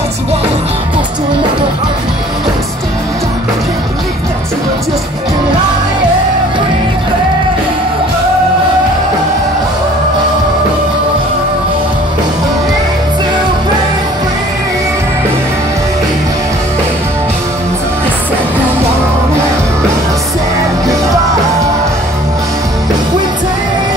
what to want. Goes to another